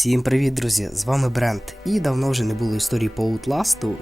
Всім привіт, друзі! З вами Брент. І давно вже не було історії по Outlast,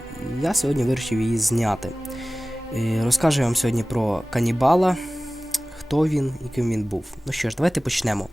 я сьогодні вирішив її зняти. Е, Розкажу я вам сьогодні про канібала, хто він і ким він був. Ну що ж, давайте почнемо.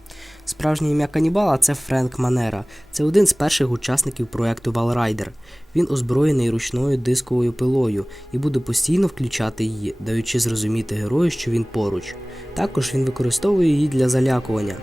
Справжнє ім'я канібала це Френк Манера. Це один з перших учасників проекту Валрайдер. Він озброєний ручною дисковою пилою і буде постійно включати її, даючи зрозуміти герою, що він поруч. Також він використовує її для залякування.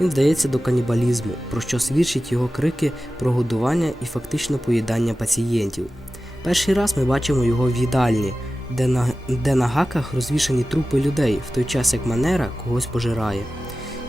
Він вдається до канібалізму, про що свідчить його крики про годування і фактично поїдання пацієнтів. Перший раз ми бачимо його в їдальні, де на, де на гаках розвішані трупи людей, в той час як Манера когось пожирає.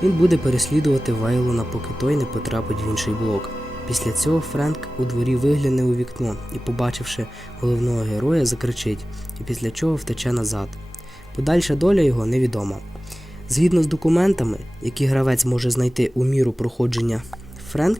Він буде переслідувати Вейлона, поки той не потрапить в інший блок. Після цього Френк у дворі вигляне у вікно і, побачивши головного героя, закричить, і після чого втече назад. Подальша доля його невідома. Згідно з документами, які гравець може знайти у міру проходження, Френк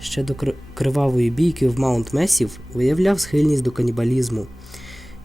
ще до кривавої бійки в Маунт Месів виявляв схильність до канібалізму.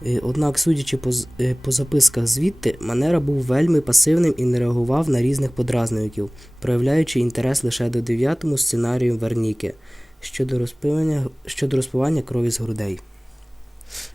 Е, Однак, судячи по, е, по записках звідти, Манера був вельми пасивним і не реагував на різних подразників, проявляючи інтерес лише до дев'ятому сценарію Верніки щодо розпивання, щодо розпивання крові з грудей.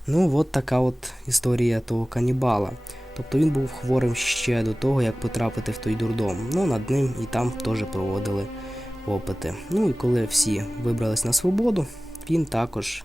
Ну, от така от історія того канібала. Тобто він був хворим ще до того, як потрапити в той дурдом. Ну, над ним і там теж проводили опити. Ну і коли всі вибрались на свободу, він також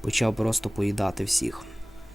почав просто поїдати всіх.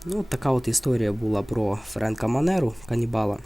Ну, така от історія була про Френка Манеру, канібала.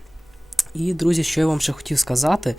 І, друзі, що я вам ще хотів сказати,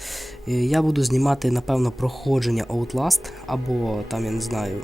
е, я буду знімати, напевно, проходження Outlast, або там, я не знаю,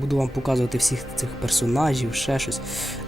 буду вам показувати всіх цих персонажів, ще щось.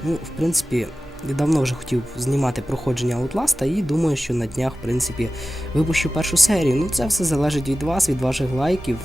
Ну, в принципі, я давно вже хотів знімати проходження Outlast, і думаю, що на днях, в принципі, випущу першу серію. Ну, це все залежить від вас, від ваших лайків,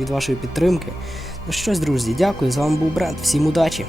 від вашої підтримки. Ну щось, друзі, дякую. З вами був Брент. Всім удачі!